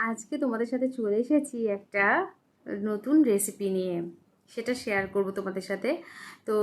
আজকে তোমাদের সাথে চলে এসেছি একটা নতুন রেসিপি নিয়ে। সেটা শেয়ার করব তোমাদের সাথে। তো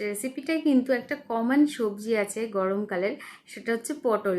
রেসিপিটাই কিন্তু একটা কমন সবজি আছে গরমকালের সেটা হচ্ছে পটল।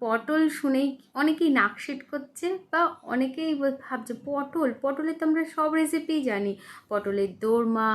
পটল শুনেই অনেকেই নাকশিট করছে বা অনেকেই ভাবছে পটল, পটলের তো আমরা সব রেসিপিই জানি। পটলের দোরমা,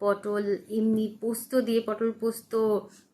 পটল এমনি পোস্ত দিয়ে পটল পোস্ত,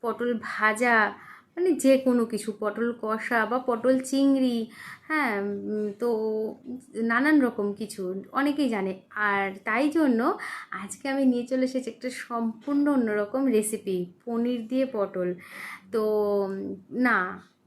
পটল ভাজা মানে যে কোনো কিছু, পটল কষা বা পটল চিংড়ি হ্যাঁ তো নানান রকম কিছু, অনেকেই জানে। আর তাই জন্য আজকে আমি নিয়ে চলে এসেছি একটা সম্পূর্ণ অন্যরকম রেসিপি পনির দিয়ে পটল। তো, না,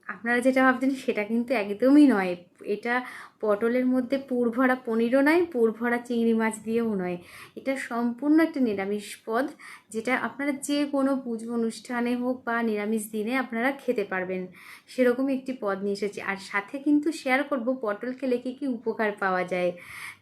আপনারা যেটা ভাবছেন সেটা কিন্তু একদমই নয়। এটা পটলের মধ্যে পুর ভরা পনিরও নয় পুর ভরা চিংড়ি মাছ দিয়েও নয়। এটা সম্পূর্ণ একটা নিরামিষ পদ, যেটা আপনারা যে কোনো পুজো অনুষ্ঠানে হোক বা নিরামিষ দিনে আপনারা খেতে পারবেন। সেরকমই একটি পদ নিয়ে এসেছি। আর সাথে কিন্তু শেয়ার করব, পটল খেলে কী কী উপকার পাওয়া যায়।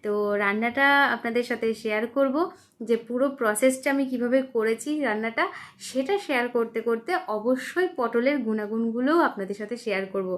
তো রান্নাটা আপনাদের সাথে শেয়ার করব, যে পুরো প্রসেসটা আমি কীভাবে করেছি রান্নাটা, সেটা শেয়ার করতে করতে অবশ্যই পটলের গুণাগুণগুলোও আপনাদের সাথে শেয়ার করব।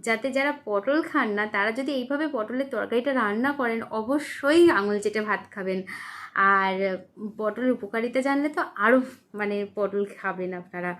যাতে যারা পটল খান না তারা যদি এইভাবে পটলের তরকারিটা রান্না করেন, অবশ্যই আঙুল চেটে ভাত খাবেন। আর পটলের উপকারিতা জানলে তো আরও মানে পটল খাবেন আপনারা।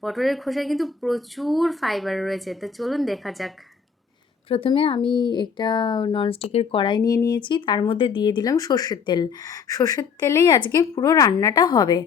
পটলের খোসায় কিন্তু প্রচুর ফাইবার রয়েছে। তো চলুন দেখা যাক। প্রথমে আমি একটা ননস্টিকের কড়াই নিয়ে নিয়েছি। তার মধ্যে দিয়ে দিলাম সর্ষের তেল। সর্ষের তেলেই আজকে পুরো রান্নাটা হবে।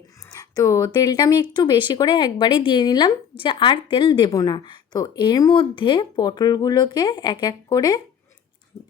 তো তেলটা আমি একটু বেশি করে একবারে দিয়ে নিলাম যে আর তেল দেব না। তো এর মধ্যে পটলগুলোকে এক এক করে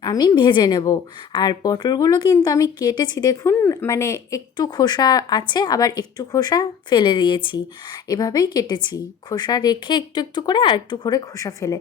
আমি ভেজে নেব। আর পটলগুলো কিন্তু আমি কেটেছি, দেখুন মানে একটু খোসা আছে, আবার একটু খোসা ফেলে দিয়েছি। এভাবেই কেটেছি। খোসা রেখে একটু একটু করে আর একটু করে খোসা ফেলে।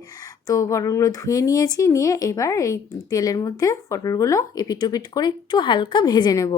তো পটলগুলো ধুয়ে নিয়েছি, নিয়ে এবার এই তেলের মধ্যে পটলগুলো এপিটোপিট করে একটু হালকা ভেজে নেব।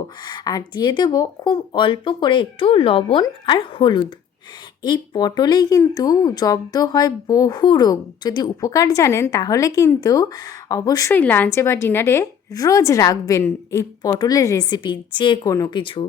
আর দিয়ে দেব খুব অল্প করে একটু লবণ আর হলুদ। এই পটলেই কিন্তু জব্দ হয় বহু রোগ। যদি উপকার জানেন, তাহলে কিন্তু অবশ্যই লাঞ্চে বা ডিনারে রোজ রাখবেন এই পটলের রেসিপি যে কোনো কিছু।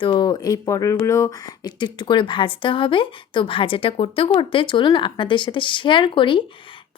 তো এই পটলগুলো একটু একটু করে ভাজতে হবে। তো ভাজাটা করতে করতে চলুন আপনাদের সাথে শেয়ার করি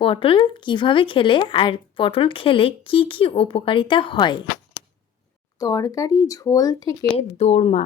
পটল কীভাবে খেলে আর পটল খেলে কি কি উপকারিতা হয়। তরকারি ঝোল থেকে দোরমা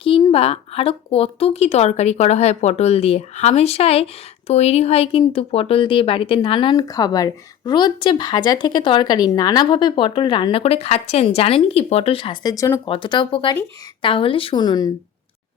কিংবা আরও কত কি তরকারি করা হয় পটল দিয়ে? হামেশায় তৈরি হয় কিন্তু পটল দিয়ে বাড়িতে নানান খাবার। রোজ যে ভাজা থেকে তরকারি, নানাভাবে পটল রান্না করে খাচ্ছেন, জানেন কি পটল স্বাস্থ্যের জন্য কতটা উপকারী? তাহলে শুনুন।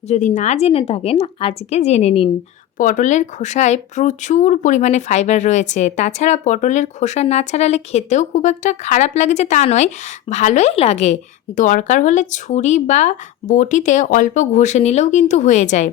যদি না জেনে থাকেন, আজকে জেনে নিন। পটলের খোসায় প্রচুর পরিমাণে ফাইবার রয়েছে। তাছাড়া পটলের খোসা না ছাড়ালে খেতেও খুব একটা খারাপ লাগে যে তা নয়, ভালোই লাগে। দরকার হলে ছুরি বা বটিতে অল্প ঘষে নিলেও কিন্তু হয়ে যায়।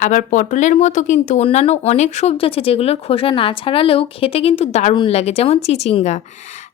আবার পটলের মতো কিন্তু অন্যান্য অনেক সবজি আছে যেগুলোর খোসা না ছাড়ালেও খেতে কিন্তু দারুণ লাগে, যেমন চিচিঙ্গা।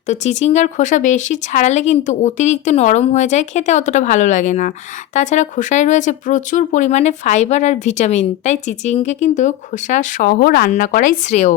তো চিচিঙ্গার খোসা বেশি ছাড়ালে কিন্তু অতিরিক্ত নরম হয়ে যায়, খেতে অতটা ভালো লাগে না। তাছাড়া খোসায় রয়েছে প্রচুর পরিমাণে ফাইবার আর ভিটামিন, তাই চিচিঙ্গে কিন্তু খোসা সহ রান্না করাই শ্রেয়।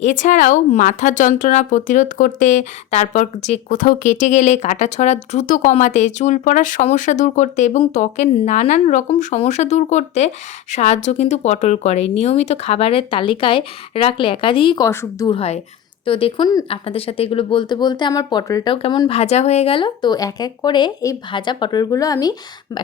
এছাড়াও মাথার যন্ত্রণা প্রতিরোধ করতে, তারপর যে কোথাও কেটে গেলে কাটা ছড়া দ্রুত কমাতে, চুল পড়ার সমস্যা দূর করতে এবং ত্বকের নানান রকম সমস্যা দূর করতে সাহায্য কিন্তু পটল করে। নিয়মিত খাবারের তালিকায় রাখলে একাধিক অসুখ দূর হয়। তো দেখুন, আপনাদের সাথে এগুলো বলতে বলতে আমার পটলটাও কেমন ভাজা হয়ে গেল। তো এক এক করে এই ভাজা পটলগুলো আমি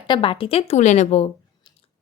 একটা বাটিতে তুলে নেব।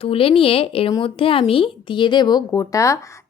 তুলে নিয়ে এর মধ্যে আমি দিয়ে দেব গোটা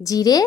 জিরে,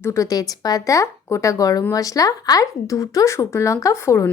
দুটো তেজপাতা, গোটা গরম মশলা আর দুটো শুকনো লঙ্কা ফোড়ন।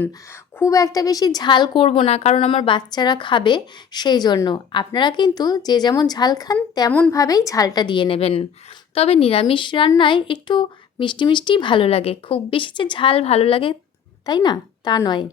খুব একটা বেশি ঝাল করব না, কারণ আমার বাচ্চারা খাবে সেই জন্য। আপনারা কিন্তু যে যেমন ঝাল খান, তেমনভাবেই ঝালটা দিয়ে নেবেন। তবে নিরামিষ রান্নায় একটু মিষ্টি মিষ্টিই ভালো লাগে। খুব বেশি যে ঝাল ভালো লাগে, তাই না? তা নয়।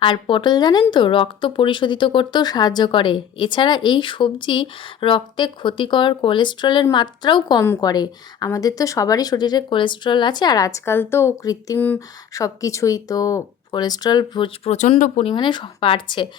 আর পটল জানেন তো, রক্ত পরিশোধিত করতেও সাহায্য করে। এছাড়া এই সবজি রক্তে ক্ষতিকর কোলেস্ট্রলের মাত্রাও কম করে। আমাদের তো সবারই শরীরে কোলেস্ট্রল আছে, আর আজকাল তো কৃত্রিম সব কিছুই তো কোলেস্ট্রল প্র- প্রচণ্ড পরিমাণে বাড়ছে।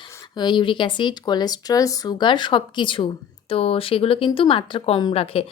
ইউরিক অ্যাসিড, কোলেস্ট্রল, সুগার সব কিছু তো সেগুলো কিন্তু মাত্রা কম রাখে।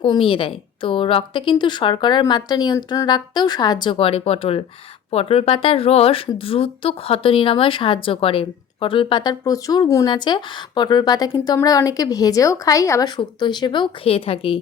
কমিয়ে দেয়। তো রক্তে কিন্তু শর্করার মাত্রা নিয়ন্ত্রণ রাখতেও সাহায্য করে পটল। পটল পাতার রস দ্রুত ক্ষত নিরাময় সাহায্য করে। পটল পাতার প্রচুর গুণ আছে। পটল পাতা কিন্তু আমরা অনেকে ভেজেও খাই, আবার শুক্তো হিসেবেও খেয়ে থাকি।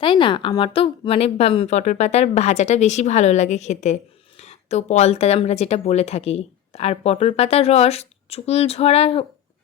তাই না? আমার তো মানে পটল পাতার ভাজাটা বেশি ভালো লাগে খেতে। তো পলতা আমরা যেটা বলে থাকি। আর পটল পাতার রস চুল ঝরার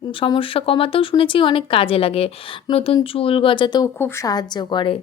সমস্যা কমাতেও শুনেছি অনেক কাজে লাগে। নতুন চুল গজাতেও খুব সাহায্য করে।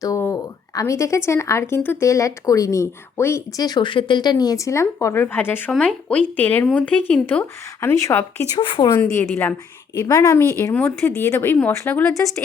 তো আমি দেখেছেন আর কিন্তু তেল অ্যাড করিনি। ওই যে সর্ষের তেলটা নিয়েছিলাম পটল ভাজার সময়, ওই তেলের মধ্যেই কিন্তু আমি সব কিছু ফোড়ন দিয়ে দিলাম। এবার আমি এর মধ্যে দিয়ে দেবো। এই মশলাগুলো জাস্ট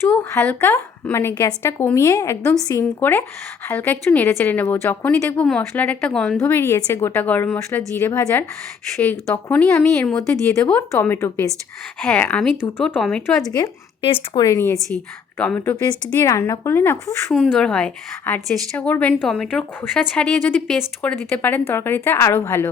একটু হালকা মানে গ্যাসটা কমিয়ে একদম সিম করে হালকা একটু নেড়ে চেড়ে নেব। যখনই দেখব মশলার একটা গন্ধ বেরিয়েছে, গোটা গরম মশলা জিরে ভাজার, সেই তখনই আমি এর মধ্যে দিয়ে দেবো টমেটো পেস্ট। হ্যাঁ আমি দুটো টমেটো আজকে পেস্ট করে নিয়েছি। টমেটো পেস্ট দিয়ে রান্না করলে না খুব সুন্দর হয়। আর চেষ্টা করবেন টমেটোর খোসা ছাড়িয়ে যদি পেস্ট করে দিতে পারেন তরকারিতে আরও ভালো,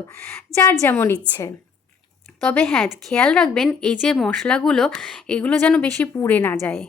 যার যেমন ইচ্ছে। তবে হ্যাঁ খেয়াল রাখবেন এই যে মশলাগুলো, এগুলো যেন বেশি পুড়ে না যায়।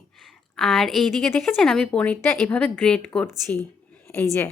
আর এই দিকে দেখেছেন আমি পনিরটা এভাবে গ্রেট করছি। এই যে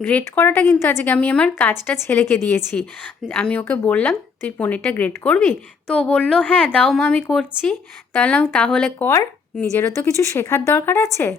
গ্রেট করাটা কিন্তু আজকে আমি আমার কাজটা ছেলেকে দিয়েছি। আমি ওকে বললাম, তুই পনিরটা গ্রেট করবি? তো ও বলল হ্যাঁ দাও মা, আমি করছি। তাহলে তাহলে কর, নিজেরও তো কিছু শেখার দরকার আছে।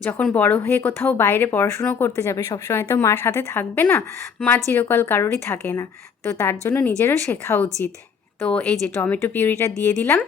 যখন বড় হয়ে কোথাও বাইরে পড়াশুনো করতে যাবে, সবসময় তো মা সাথে থাকবে না, মা চিরকাল কারোরই থাকে না। তো তার জন্য নিজেরও শেখা উচিত। তো এই যে, টমেটো পিউরিটা দিয়ে দিলাম,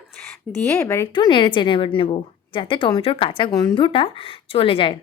দিয়ে এবার একটু নেড়ে চেড়ে নেব। যাতে টমেটোর কাঁচা গন্ধটা চলে যায়।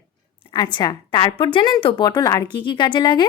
আচ্ছা তারপর জানেন তো পটল আর কি কি কাজে লাগে?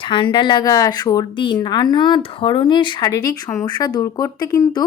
ঠান্ডা লাগা, সর্দি, নানা ধরনের শারীরিক সমস্যা দূর করতে কিন্তু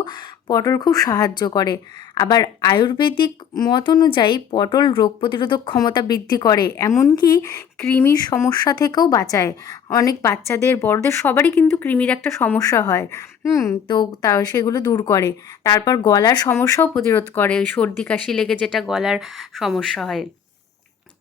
পটল খুব সাহায্য করে। আবার আয়ুর্বেদিক মত অনুযায়ী পটল রোগ প্রতিরোধক ক্ষমতা বৃদ্ধি করে, এমনকি কৃমির সমস্যা থেকেও বাঁচায়। অনেক বাচ্চাদের, বড়দের সবারই কিন্তু কৃমির একটা সমস্যা হয়। হুম, তো তা সেগুলো দূর করে। তারপর গলার সমস্যাও প্রতিরোধ করে, ওই সর্দি কাশি লেগে যেটা গলার সমস্যা হয়।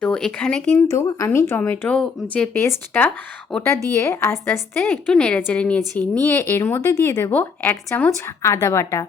তো এখানে কিন্তু আমি টমেটো যে পেস্টটা, ওটা দিয়ে আস্তে আস্তে একটু নেড়ে চেড়ে নিয়েছি। নিয়ে এর মধ্যে দিয়ে দেব এক চামচ আদা বাটা।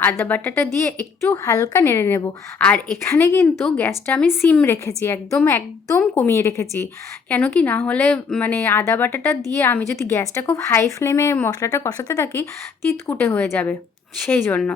আদা বাটাটা দিয়ে একটু হালকা নেড়ে নেব। আর এখানে কিন্তু গ্যাসটা আমি সিম রেখেছি, একদম একদম কমিয়ে রেখেছি। কেন কি না হলে মানে আদা বাটাটা দিয়ে আমি যদি গ্যাসটা খুব হাই ফ্লেমে মশলাটা কষাতে থাকি, তিতকুটে হয়ে যাবে। সেই জন্য।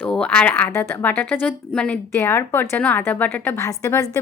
তো আর আদা বাটাটা যদি মানে দেওয়ার পর যেন আদা বাটাটা ভাজতে ভাজতে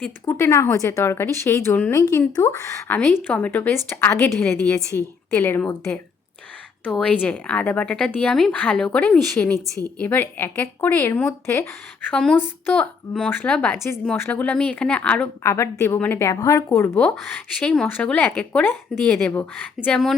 তিতকুটে না হয়েছে তরকারি, সেই জন্যই কিন্তু আমি টমেটো পেস্ট আগে ঢেলে দিয়েছি তেলের মধ্যে। তো এই যে আদা বাটাটা দিয়ে আমি ভালো করে মিশিয়ে নিচ্ছি। এবার এক এক করে এর মধ্যে সমস্ত মশলা বা যে মশলাগুলো আমি এখানে আরও আবার দেব মানে ব্যবহার করব, সেই মশলাগুলো এক এক করে দিয়ে দেব। যেমন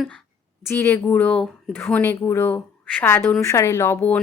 জিরে গুঁড়ো, ধনে গুঁড়ো, স্বাদ অনুসারে লবণ,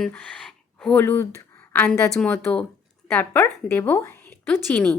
হলুদ, আন্দাজ মতো, তারপর দেব একটু চিনি।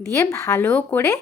দিয়ে ভালো করে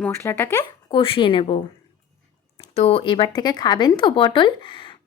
মশলাটাকে কষিয়ে নেব। তো এবার থেকে খাবেন তো পটল।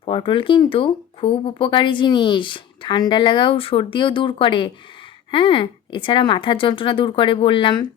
পটল কিন্তু খুব উপকারী জিনিস, ঠান্ডা লাগাও, সর্দিও দূর করে। হ্যাঁ এছাড়া মাথার যন্ত্রণা দূর করে বললাম।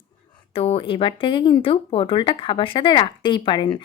তো এবার থেকে কিন্তু পটলটা খাবার সাথে রাখতেই পারেন।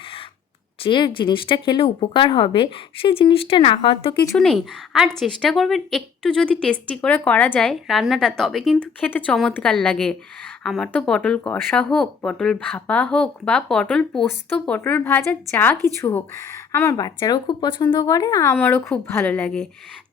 যে জিনিসটা খেলে উপকার হবে, সেই জিনিসটা না খাওয়ার তো কিছু নেই। আর চেষ্টা করবেন একটু যদি টেস্টি করে করা যায় রান্নাটা, তবে কিন্তু খেতে চমৎকার লাগে। আমার তো পটল কষা হোক, পটল ভাপা হোক বা পটল পোস্ত, পটল ভাজা, যা কিছু হোক, আমার বাচ্চারাও খুব পছন্দ করে, আমারও খুব ভালো লাগে।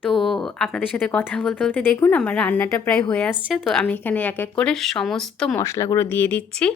তো আপনাদের সাথে কথা বলতে বলতে দেখুন, আমার রান্নাটা প্রায় হয়ে আসছে, তো আমি এখানে এক এক করে সমস্ত মশলাগুলো দিয়ে দিচ্ছি।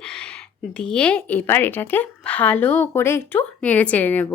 দিয়ে এবার এটাকে ভালো করে একটু নেড়ে চেড়ে নেব।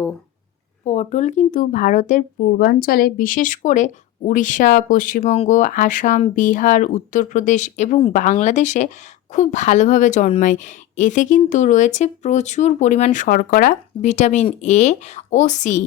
পটল কিন্তু ভারতের পূর্বাঞ্চলে বিশেষ করে উড়িষ্যা, পশ্চিমবঙ্গ, আসাম, বিহার, উত্তরপ্রদেশ এবং বাংলাদেশে খুব ভালোভাবে জন্মায়। এতে কিন্তু রয়েছে প্রচুর পরিমাণ শর্করা, ভিটামিন এ ও সি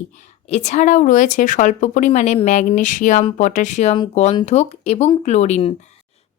এছাড়াও রয়েছে স্বল্প পরিমাণে ম্যাগনেশিয়াম পটাশিয়াম গন্ধক এবং ক্লোরিন।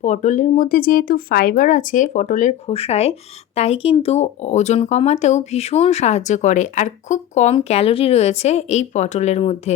পটলের মধ্যে যেহেতু ফাইবার আছে পটলের খোসায়, তাই কিন্তু ওজন কমাতেও ভীষণ সাহায্য করে। আর খুব কম ক্যালোরি রয়েছে এই পটলের মধ্যে।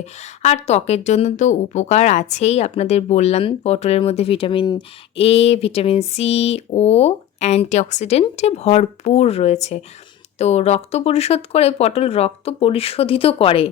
আর ত্বকের জন্য তো উপকার আছেই, আপনাদের বললাম পটলের মধ্যে ভিটামিন এ ভিটামিন সি ও অ্যান্টিঅক্সিডেন্টে ভরপুর রয়েছে। তো রক্ত পরিশোধ করে, পটল রক্ত পরিশোধিত করে।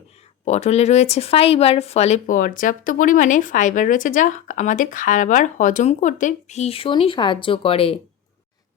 পটলে রয়েছে ফাইবার ফলে পর্যাপ্ত পরিমাণে ফাইবার রয়েছে যা আমাদের খাবার হজম করতে ভীষণই সাহায্য করে।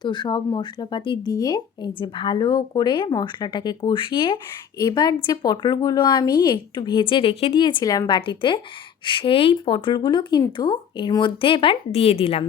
তো সব মশলাপাতি দিয়ে এই যে ভালো করে মশলাটাকে কষিয়ে এবার যে পটলগুলো আমি একটু ভেজে রেখে দিয়েছিলাম বাটিতে, সেই পটলগুলো কিন্তু এর মধ্যে এবার দিয়ে দিলাম।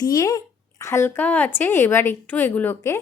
দিয়ে হালকা আছে, এবার একটু এগুলোকে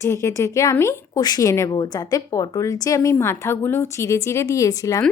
ঢেকে ঢেকে আমি কষিয়ে নেব যাতে পটল যে আমি মাথাগুলো চিড়ে চিড়ে দিয়েছিলাম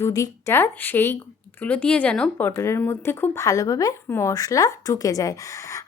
দুদিকটা, সেইগুলো দিয়ে যেন পটলের মধ্যে খুব ভালোভাবে মশলা ঢুকে যায়।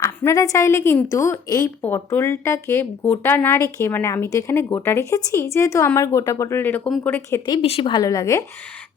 আপনারা চাইলে কিন্তু এই পটলটাকে গোটা না রেখে মানে আমি তো এখানে গোটা রেখেছি, যেহেতু আমার গোটা পটল এরকম করে খেতেই বেশি ভালো লাগে,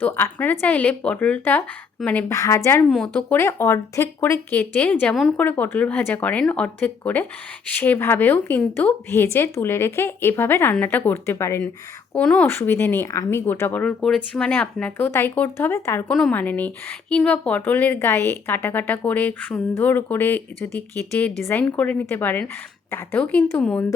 তো আপনারা চাইলে পটলটা মানে ভাজার মতো করে অর্ধেক করে কেটে যেমন করে পটল ভাজা করেন অর্ধেক করে সেভাবেও কিন্তু ভেজে তুলে রেখে এভাবে রান্নাটা করতে পারেন। কোনো অসুবিধে নেই। আমি গোটা পটল করেছি মানে আপনাকেও তাই করতে হবে, তার কোনো মানে নেই। কিংবা পটলের গায়ে কাটা কাটা করে সুন্দর করে যদি কেটে ডিজাইন করে নিতে পারেন, তাতেও কিন্তু মন্দ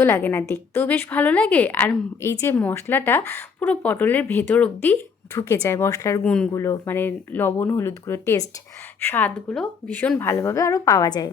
লাগে না। দেখতেও বেশ ভালো লাগে। আর এই যে মশলাটা পুরো পটলের ভেতর অবধি ঢুকে যায় মশলার গুণগুলো মানে লবণ হলুদগুলো টেস্ট স্বাদগুলো ভীষণ ভালোভাবে আরও পাওয়া যায়।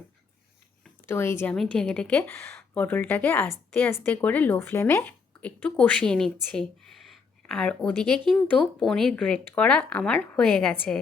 তো এই যে আমি ঢেকে ঢেকে পটলটাকে আস্তে আস্তে করে লো ফ্লেমে একটু কষিয়ে নিচ্ছি। আর ওদিকে কিন্তু পনির গ্রেট করা আমার হয়ে গেছে।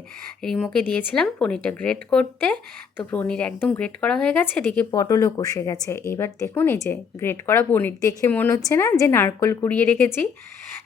রিমোকে দিয়েছিলাম পনিরটা গ্রেট করতে, তো পনির একদম গ্রেট করা হয়ে গেছে, এদিকে পটলও কষে গেছে। এবার দেখুন এই যে গ্রেট করা পনির দেখে মনে হচ্ছে না যে নারকল কুড়িয়ে রেখেছি।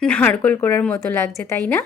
নারকল করার মতো লাগছে, তাই না?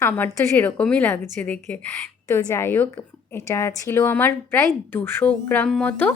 আমার তো সেরকমই লাগছে দেখে। তো যাই হোক, এটা ছিল আমার প্রায় দুশো গ্রাম মতো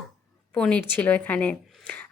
পনির ছিল এখানে।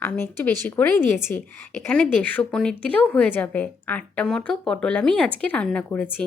আমি একটু বেশি করেই দিয়েছি। এখানে দেড়শো পনির দিলেও হয়ে যাবে। আটটা মতো পটল আমি আজকে রান্না করেছি।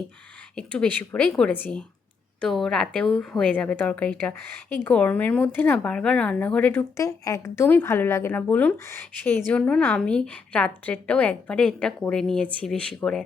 একটু বেশি করেই করেছি। তো রাতেও হয়ে যাবে তরকারিটা। এই গরমের মধ্যে না বারবার রান্নাঘরে ঢুকতে একদমই ভালো লাগে না, বলুন? সেই জন্য না আমি রাত্রেরটাও একবারে এটা করে নিয়েছি বেশি করে,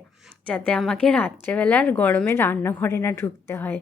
যাতে আমাকে রাত্রেবেলার গরমে রান্নাঘরে না ঢুকতে হয়।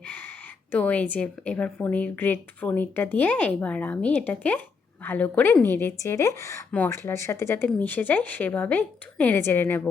তো এই যে এবার পনির, গ্রেট পনিরটা দিয়ে এবার আমি এটাকে ভালো করে নেড়ে চেড়ে মশলার সাথে যাতে মিশে যায় সেভাবে একটু নেড়ে চেড়ে নেব।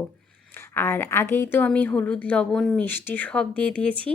আর আগেই তো আমি হলুদ, লবণ, মিষ্টি সব দিয়ে দিয়েছি।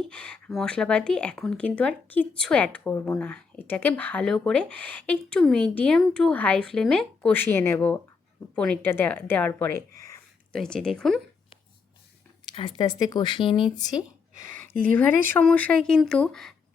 মশলাপাতি এখন কিন্তু আর কিচ্ছু অ্যাড করব না। এটাকে ভালো করে একটু মিডিয়াম টু হাই ফ্লেমে কষিয়ে নেব পনিরটা দেওয়ার পরে। তো এই যে দেখুন, আস্তে আস্তে কষিয়ে নিচ্ছি। লিভারের সমস্যায় কিন্তু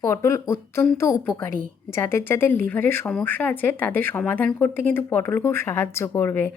পটল অত্যন্ত উপকারী। যাদের যাদের লিভারের সমস্যা আছে, তাদের সমাধান করতে কিন্তু পটল খুব সাহায্য করবে।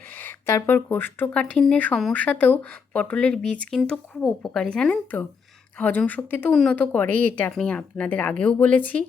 তারপর কোষ্ঠকাঠিন্যের সমস্যাতেও পটলের বীজ কিন্তু খুব উপকারী, জানেন তো? হজম শক্তি তো উন্নত করেই, এটা আমি আপনাদের আগেও বলেছি।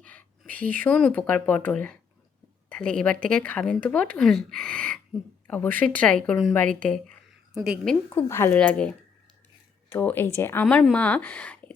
ভীষণ উপকার পটল। তাহলে এবার থেকে খাবেন তো পটল? অবশ্যই ট্রাই করুন বাড়িতে। দেখবেন খুব ভালো লাগে। তো এই যে আমার মা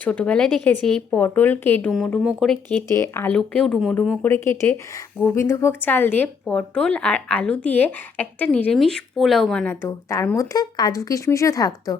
ছোটোবেলায় দেখেছি এই পটলকে ডুমো ডুমো করে কেটে, আলুকেও ডুমো ডুমো করে কেটে গোবিন্দভোগ চাল দিয়ে পটল আর আলু দিয়ে একটা নিরামিষ পোলাও বানাতো। তার মধ্যে কাজু কিশমিশও থাকতো।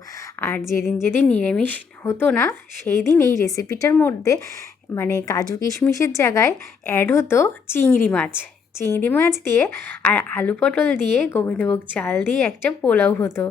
আর যেদিন যেদিন নিরামিষ হতো না, সেই দিন এই রেসিপিটার মধ্যে মানে কাজু কিশমিশের জায়গায় অ্যাড হতো চিংড়ি মাছ। চিংড়ি মাছ দিয়ে আর আলু পটল দিয়ে গোবিন্দভোগ চাল দিয়ে একটা পোলাও হতো।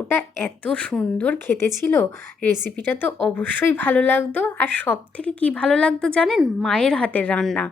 ওটা এত সুন্দর খেতে ছিল, রেসিপিটা তো অবশ্যই ভালো লাগতো। আর সব থেকে কী ভালো লাগতো জানেন? মায়ের হাতের রান্না।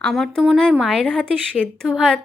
আমার তো মনে হয় মায়ের হাতে সেদ্ধ ভাত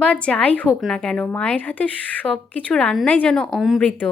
বা যাই হোক না কেন, মায়ের হাতে সব কিছু রান্নাই যেন অমৃত।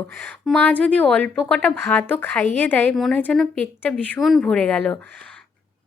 মা যদি অল্প কটা ভাতও খাইয়ে দেয়, মনে হয় যেন পেটটা ভীষণ ভরে গেল।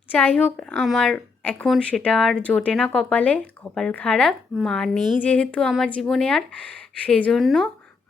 যাই হোক, আমার এখন সেটা আর জোটে না কপালে, কপাল খারাপ, মা নেই যেহেতু আমার জীবনে আর সেই জন্য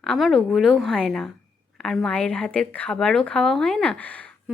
আমার ওগুলোও হয় না। আর মায়ের হাতের খাবারও খাওয়া হয় না,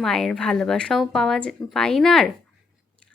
মায়ের ভালোবাসাও পাওয়া পাই না আর।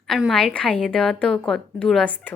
আর মায়ের খাইয়ে দেওয়া তো কত দূরস্থ।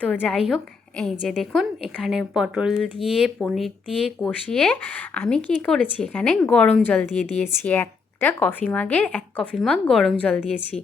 তো যাই হোক, এই যে দেখুন, এখানে পটল দিয়ে, পনির দিয়ে কষিয়ে আমি কি করেছি? এখানে গরম জল দিয়ে দিয়েছি, এক একটা কফি মাগের এক কফি মাগ গরম জল দিয়েছি।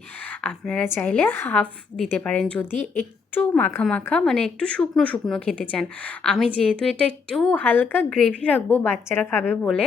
আপনারা চাইলে হাফ দিতে পারেন যদি একটু মাখা মাখা মানে একটু শুকনো শুকনো খেতে চান। আমি যেহেতু এটা একটু হালকা গ্রেভি রাখব, বাচ্চারা খাবে বলে,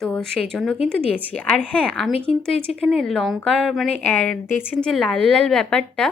তো সেই জন্য কিন্তু দিয়েছি। আর হ্যাঁ আমি কিন্তু এই যেখানে লঙ্কার মানে দেখছেন যে লাল লাল ব্যাপারটা,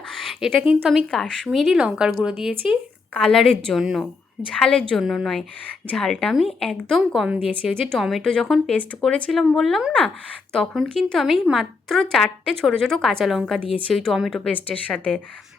এটা কিন্তু আমি কাশ্মীরি লঙ্কার গুঁড়ো দিয়েছি, কালারের জন্য। ঝালের জন্য নয়। ঝালটা আমি একদম কম দিয়েছি। ওই যে টমেটো যখন পেস্ট করেছিলাম বললাম না, তখন কিন্তু আমি মাত্র চারটে ছোটো ছোটো কাঁচা লঙ্কা দিয়েছি ওই টমেটো পেস্টের সাথে।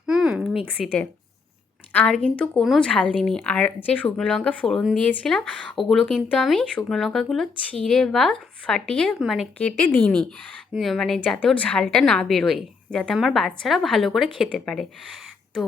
হুম, মিক্সিতে। আর কিন্তু কোনো ঝাল দিইনি। আর যে শুকনো লঙ্কা ফোড়ন দিয়েছিলাম, ওগুলো কিন্তু আমি শুকনো লঙ্কাগুলো ছিঁড়ে বা ফাটিয়ে মানে কেটে দিইনি। মানে যাতে ওর ঝালটা না বেরোয়, যাতে আমার বাচ্চারা ভালো করে খেতে পারে। তো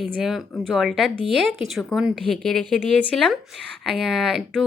এই যে জলটা দিয়ে কিছুক্ষণ ঢেকে রেখে দিয়েছিলাম একটু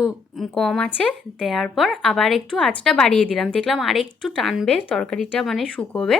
কম আছে, দেওয়ার পর আবার একটু আঁচটা বাড়িয়ে দিলাম। দেখলাম আর একটু টানবে, তরকারিটা মানে শুকোবে,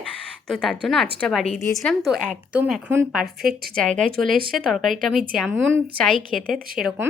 তো তার জন্য আঁচটা বাড়িয়ে দিয়েছিলাম। তো একদম এখন পারফেক্ট জায়গায় চলে এসছে। তরকারিটা আমি যেমন চাই খেতে সেরকম।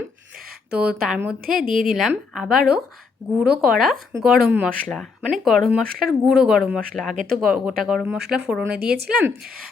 তো তার মধ্যে দিয়ে দিলাম। আবারও গুঁড়ো করা গরম মশলা। মানে গরম মশলার গুঁড়ো গরম মশলা। আগে তো গোটা গরম মশলা ফোড়নে দিয়েছিলাম।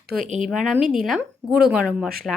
তো এইবার আমি দিলাম গুঁড়ো গরম মশলা।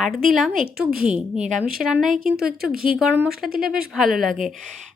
আর দিলাম একটু ঘি। নিরামিষে রান্নায় কিন্তু একটু ঘি গরম মশলা দিলে বেশ ভালো লাগে।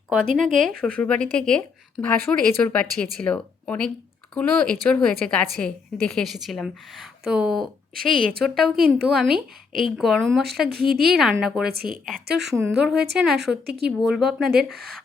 কদিন আগে শ্বশুরবাড়ি থেকে ভাসুর এঁচড় পাঠিয়েছিল। অনেকগুলো এঁচড় হয়েছে গাছে দেখে এসেছিলাম। তো সেই এঁচড়টাও কিন্তু আমি এই গরম মশলা ঘি দিয়েই রান্না করেছি। এত সুন্দর হয়েছে না? সত্যি কি বলব আপনাদের?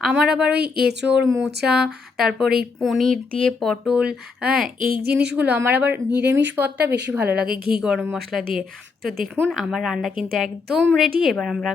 আমার আবার ওই এঁচড়, মোচা, তারপর এই পনির দিয়ে পটল হ্যাঁ এই জিনিসগুলো আমার আবার নিরামিষ পদটা বেশি ভালো লাগে ঘি গরম মশলা দিয়ে। তো দেখুন, আমার রান্না কিন্তু একদম রেডি এবার আমরা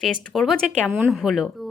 টেস্ট করব যে কেমন হলো। তো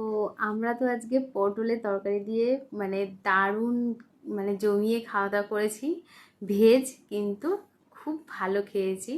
আমরা তো আজকে পটলের তরকারি দিয়ে মানে দারুণ মানে জমিয়ে খাওয়া দাওয়া করেছি, ভেজ কিন্তু খুব ভালো খেয়েছি।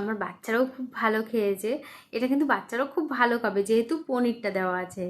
আমার বাচ্চারাও খুব ভালো খেয়েছে। এটা কিন্তু বাচ্চারাও খুব ভালো খাবে, যেহেতু পনিরটা দেওয়া আছে।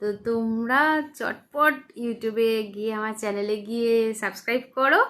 তো তোমরা চটপট ইউটিউবে গিয়ে আমার চ্যানেলে গিয়ে সাবস্ক্রাইব করো,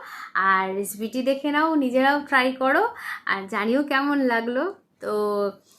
আর রেসিপিটি দেখে নাও, নিজেরাও ট্রাই করো, আর জানিও কেমন লাগল। তো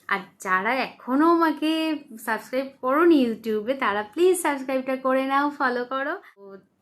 আর যারা এখনও আমাকে সাবস্ক্রাইব করোনি ইউটিউবে, তারা প্লিজ সাবস্ক্রাইবটা করে নাও ফলো করো।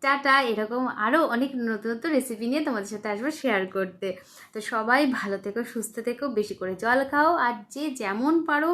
টাটা, এরকম আরও অনেক নতুন নতুন রেসিপি নিয়ে তোমাদের সাথে আসব শেয়ার করতে। তো সবাই ভালো থেকো, সুস্থ থেকো, বেশি করে জল খাও, আর যে যেমন পারো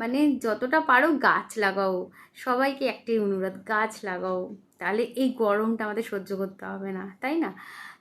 মানে যতটা পারো গাছ লাগাও। সবাইকে একটাই অনুরোধ, গাছ লাগাও। তাহলে এই গরমটা আমাদের সহ্য করতে হবে না, তাই না?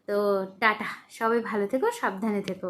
তো টাটা, সবাই ভালো থেকো, সাবধানে থেকো।